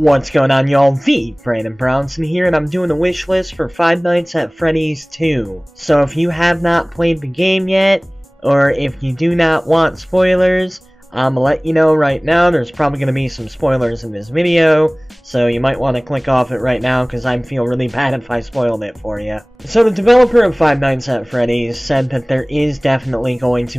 What's going on y'all, V, Brandon Brownson here, and I'm doing a wish list for Five Nights at Freddy's 2. So if you have not played the game yet, or if you do not want spoilers, I'm gonna let you know right now, there's probably gonna be some spoilers in this video, so you might want to click off it right now, because I feel really bad if I spoiled it for you. So the developer of Five Nights at Freddy's said that there is definitely going to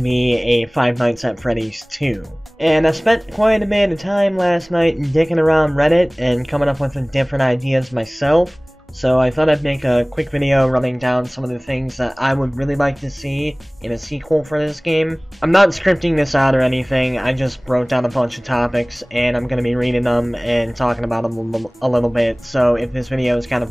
be a Five Nights at Freddy's 2. And I spent quite a bit of time last night dicking around Reddit and coming up with some different ideas myself. So I thought I'd make a quick video running down some of the things that I would really like to see in a sequel for this game. I'm not scripting this out or anything, I just wrote down a bunch of topics and I'm going to be reading them and talking about them a little bit. So if this video is kind of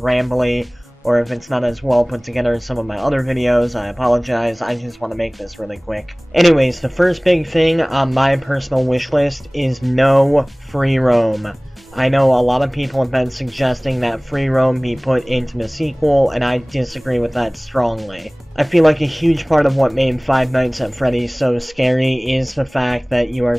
rambly or if it's not as well put together as some of my other videos, I apologize, I just want to make this really quick. Anyways, the first big thing on my personal wish list is no free roam. I know a lot of people have been suggesting that free roam be put into the sequel, and I disagree with that strongly. I feel like a huge part of what made Five Nights at Freddy's so scary is the fact that you are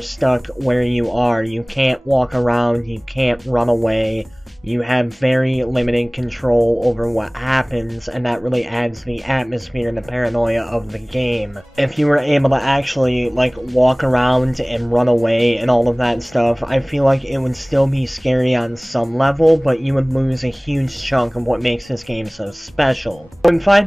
stuck where you are. You can't walk around, you can't run away, you have very limited control over what happens, and that really adds the atmosphere and the paranoia of the game. If you were able to actually, like, walk around and run away and all of that stuff, I feel like it would still be scary on some level, but you would lose a huge chunk of what makes this game so special. In Five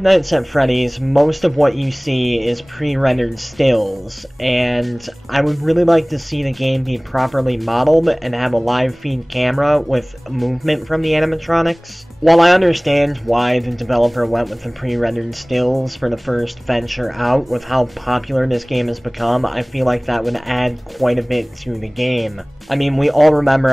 Nights at Freddy's, most of what you see is pre-rendered stills, and I would really like to see the game be properly modeled and have a live feed camera with movement movement from the animatronics. While I understand why the developer went with the pre-rendered stills for the first venture out with how popular this game has become, I feel like that would add quite a bit to the game. I mean, we all remember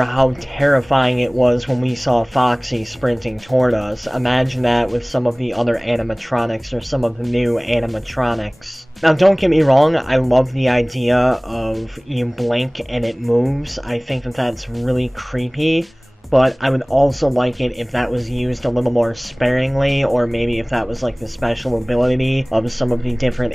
how terrifying it was when we saw Foxy sprinting toward us. Imagine that with some of the other animatronics or some of the new animatronics. Now, don't get me wrong, I love the idea of you blink and it moves. I think that that's really creepy but I would also like it if that was used a little more sparingly, or maybe if that was like the special ability of some of the different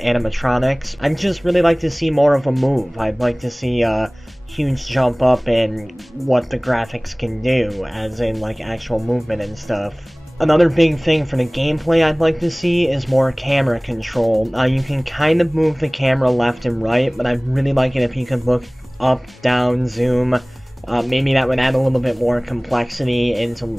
animatronics. I'd just really like to see more of a move. I'd like to see a huge jump up in what the graphics can do, as in like actual movement and stuff. Another big thing for the gameplay I'd like to see is more camera control. Now you can kind of move the camera left and right, but I'd really like it if you could look up, down, zoom, uh, maybe that would add a little bit more complexity into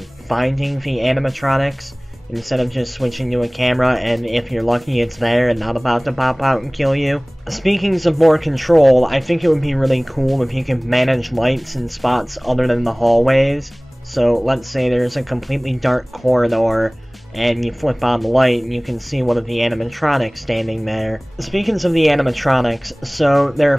finding the animatronics instead of just switching to a camera and if you're lucky it's there and not about to pop out and kill you. Speaking of more control, I think it would be really cool if you could manage lights in spots other than the hallways. So let's say there's a completely dark corridor and you flip on the light and you can see one of the animatronics standing there. Speaking of the animatronics, so there are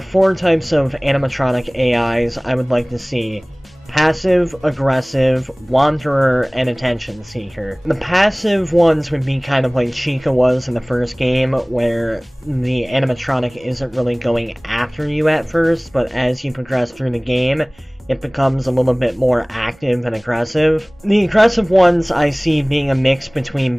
four types of animatronic AIs I would like to see. Passive, Aggressive, Wanderer, and Attention Seeker. The passive ones would be kind of like Chica was in the first game, where the animatronic isn't really going after you at first, but as you progress through the game, it becomes a little bit more active and aggressive. The aggressive ones I see being a mix between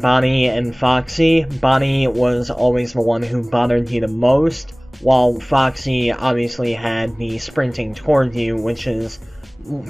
Bonnie and Foxy. Bonnie was always the one who bothered you the most, while Foxy obviously had the sprinting toward you, which is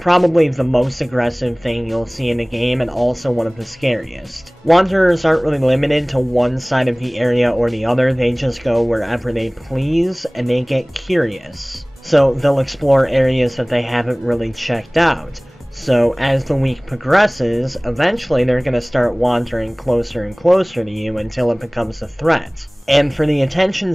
probably the most aggressive thing you'll see in the game and also one of the scariest. Wanderers aren't really limited to one side of the area or the other, they just go wherever they please and they get curious so they'll explore areas that they haven't really checked out. So as the week progresses, eventually they're going to start wandering closer and closer to you until it becomes a threat. And for the attention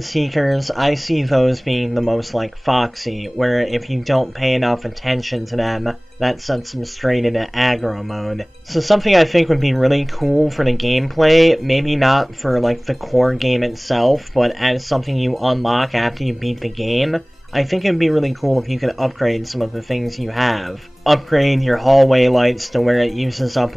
seekers, I see those being the most like Foxy, where if you don't pay enough attention to them, that sets them straight into aggro mode. So something I think would be really cool for the gameplay, maybe not for like the core game itself, but as something you unlock after you beat the game, I think it'd be really cool if you could upgrade some of the things you have. Upgrade your hallway lights to where it uses up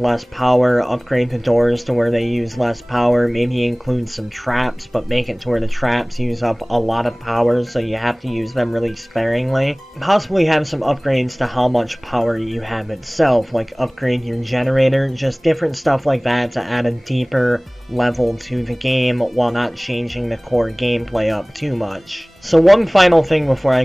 less power, upgrade the doors to where they use less power, maybe include some traps, but make it to where the traps use up a lot of power, so you have to use them really sparingly. Possibly have some upgrades to how much power you have itself, like upgrade your generator, just different stuff like that to add a deeper level to the game while not changing the core gameplay up too much. So one final thing before I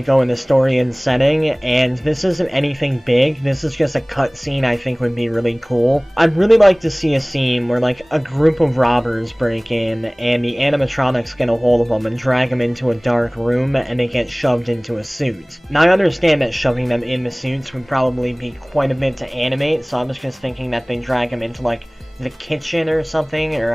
go into the story and setting, and this isn't anything big, this is just a cutscene I think would be really cool. I'd really like to see a scene where like a group of robbers break in and the animatronics get a hold of them and drag them into a dark room and they get shoved into a suit. Now I understand that shoving them in the suits would probably be quite a bit to animate, so I'm just thinking that they drag them into like the kitchen or something, or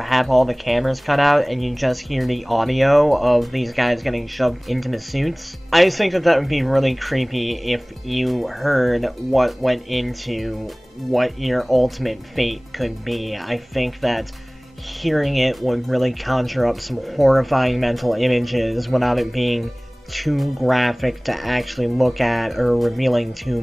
have all the cameras cut out, and you just hear the audio of these guys getting shoved into the suits. I just think that that would be really creepy if you heard what went into what your ultimate fate could be. I think that hearing it would really conjure up some horrifying mental images without it being too graphic to actually look at or revealing too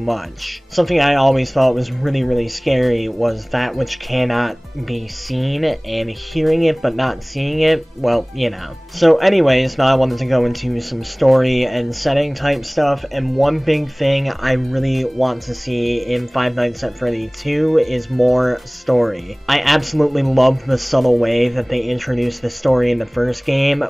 much. Something I always thought was really, really scary was that which cannot be seen, and hearing it but not seeing it, well, you know. So anyways, now I wanted to go into some story and setting type stuff, and one big thing I really want to see in Five Nights at Freddy 2 is more story. I absolutely love the subtle way that they introduced the story in the first game,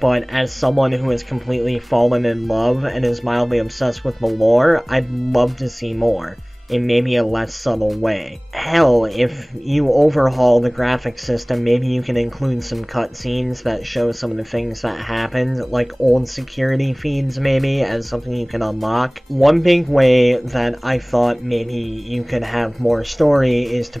but as someone who has completely fallen in in love and is mildly obsessed with the lore, I'd love to see more in maybe a less subtle way. Hell, if you overhaul the graphic system, maybe you can include some cutscenes that show some of the things that happened, like old security feeds maybe, as something you can unlock. One big way that I thought maybe you could have more story is to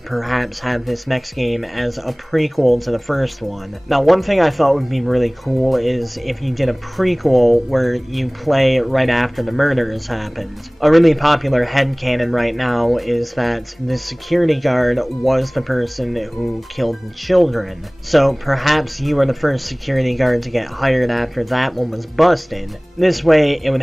perhaps have this next game as a prequel to the first one. Now, one thing I thought would be really cool is if you did a prequel where you play right after the murders happened. A really popular headcanon right now is that the security guard was the person who killed the children. So perhaps you are the first security guard to get hired after that one was busted. This way, it would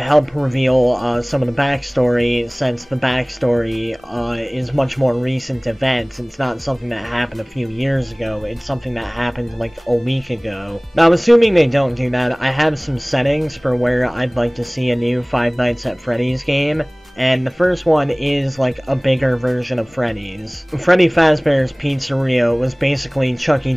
help reveal uh, some of the backstory, since the backstory uh, is much more recent events. It's not something that happened a few years ago, it's something that happened like a week ago. Now, assuming they don't do that, I have some settings for where I'd like to see a new Five Nights at Freddy's game, and the first one is like a bigger version of Freddy's. Freddy Fazbear's Pizzeria was basically Chuck E.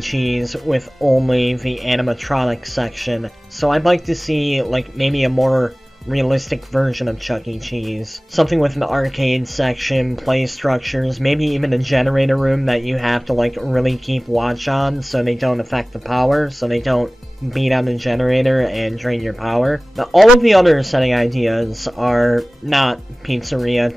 Cheese with only the animatronic section, so I'd like to see like maybe a more realistic version of Chuck E. Cheese. Something with an arcade section, play structures, maybe even a generator room that you have to like really keep watch on so they don't affect the power, so they don't beat out a generator and drain your power. Now, all of the other setting ideas are not pizzeria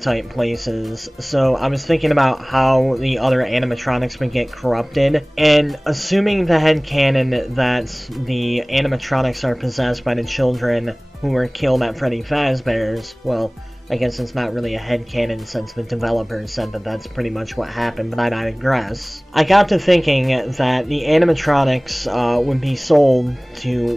type places, so I was thinking about how the other animatronics would get corrupted, and assuming the head canon that the animatronics are possessed by the children who were killed at Freddy Fazbear's, well, I guess it's not really a headcanon since the developers said that that's pretty much what happened, but I digress. I got to thinking that the animatronics uh, would be sold to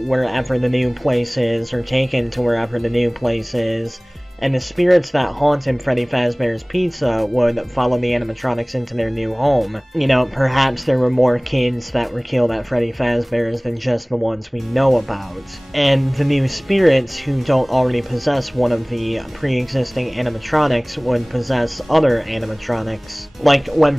wherever the new place is, or taken to wherever the new place is, and the spirits that haunt in Freddy Fazbear's Pizza would follow the animatronics into their new home. You know, perhaps there were more kids that were killed at Freddy Fazbear's than just the ones we know about. And the new spirits who don't already possess one of the pre-existing animatronics would possess other animatronics. Like, when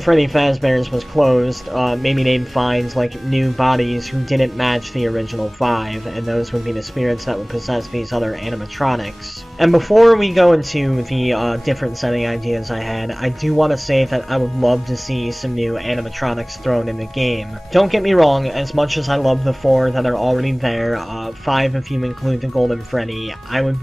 Freddy Fazbear's was closed, uh, maybe they'd find, like, new bodies who didn't match the original five, and those would be the spirits that would possess these other animatronics. And before we go into the uh, different setting ideas I had, I do want to say that I would love to see some new animatronics thrown in the game. Don't get me wrong, as much as I love the four that are already there, uh, five if you include the Golden Freddy, I would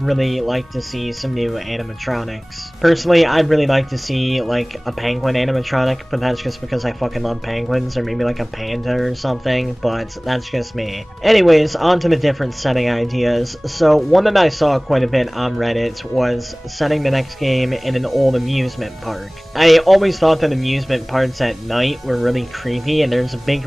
really like to see some new animatronics. Personally, I'd really like to see, like, a penguin animatronic, but that's just because I fucking love penguins, or maybe like a panda or something, but that's just me. Anyways, on to the different setting ideas. So, one that I saw quite a bit on Reddit was setting the next game in an old amusement park. I always thought that amusement parks at night were really creepy, and there's a big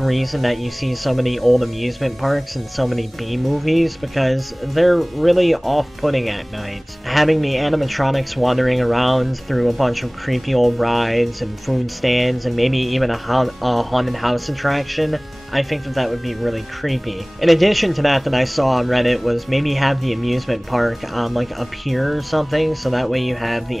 reason that you see so many old amusement parks and so many B-movies, because they're really off-putting at night. Having the animatronics wandering around through a bunch of creepy old rides and food stands, and maybe even a, ha a haunted house attraction, I think that that would be really creepy. In addition to that that I saw on Reddit was maybe have the amusement park on like a pier or something, so that way you have the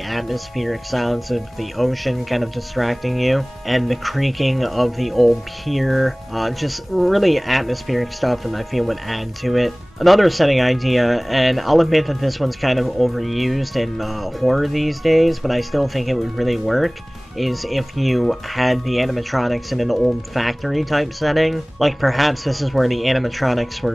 atmospheric sounds of the ocean kind of distracting you, and the creaking of the old pier, uh, just really atmospheric stuff that I feel would add to it. Another setting idea, and I'll admit that this one's kind of overused in uh, horror these days, but I still think it would really work, is if you had the animatronics in an old factory type setting. Like perhaps this is where the animatronics were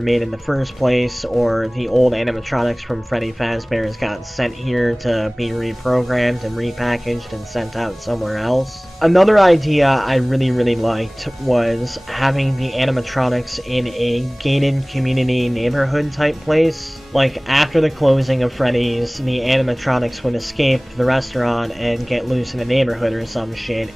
made in the first place, or the old animatronics from Freddy Fazbear's got sent here to be reprogrammed and repackaged and sent out somewhere else. Another idea I really really liked was having the animatronics in a gated community neighborhood type place like, after the closing of Freddy's, the animatronics would escape the restaurant and get loose in the neighborhood or some shit,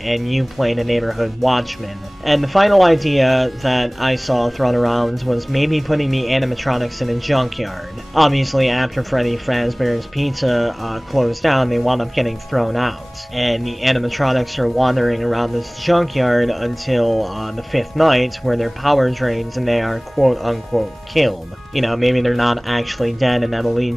and you play the neighborhood watchman. And the final idea that I saw thrown around was maybe putting the animatronics in a junkyard. Obviously, after Freddy Fazbear's Pizza uh, closed down, they wound up getting thrown out. And the animatronics are wandering around this junkyard until uh, the fifth night, where their power drains and they are quote-unquote killed. You know, maybe they're not actually dead and that'll lead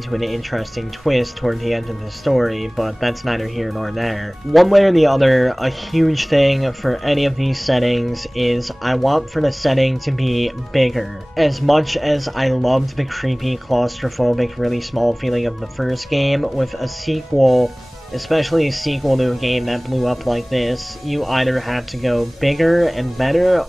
to an interesting twist toward the end of the story, but that's neither here nor there. One way or the other, a huge thing for any of these settings is I want for the setting to be bigger. As much as I loved the creepy, claustrophobic, really small feeling of the first game, with a sequel especially a sequel to a game that blew up like this, you either have to go bigger and better,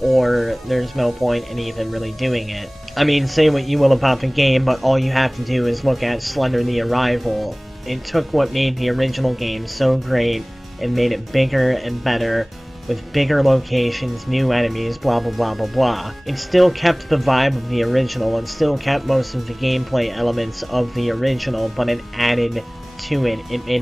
or there's no point in even really doing it. I mean, say what you will about the game, but all you have to do is look at Slender the Arrival. It took what made the original game so great and made it bigger and better, with bigger locations, new enemies, blah blah blah blah blah. It still kept the vibe of the original and still kept most of the gameplay elements of the original, but it added to it. It made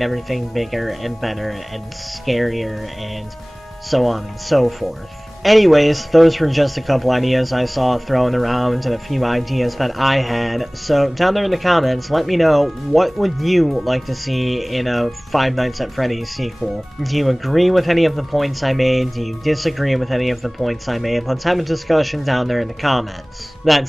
everything bigger and better and scarier and so on and so forth. Anyways, those were just a couple ideas I saw thrown around and a few ideas that I had. So down there in the comments, let me know what would you like to see in a Five Nights at Freddy's sequel. Do you agree with any of the points I made? Do you disagree with any of the points I made? Let's have a discussion down there in the comments. That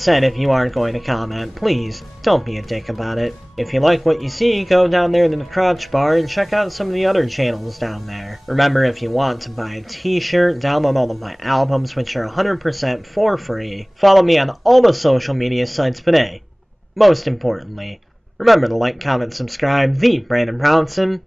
said, if you aren't going to comment, please don't be a dick about it. If you like what you see, go down there to the crotch bar and check out some of the other channels down there. Remember, if you want to buy a t-shirt, download all of my albums, which are 100% for free. Follow me on all the social media sites today. Most importantly, remember to like, comment, subscribe. The Brandon Brownson,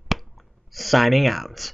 signing out.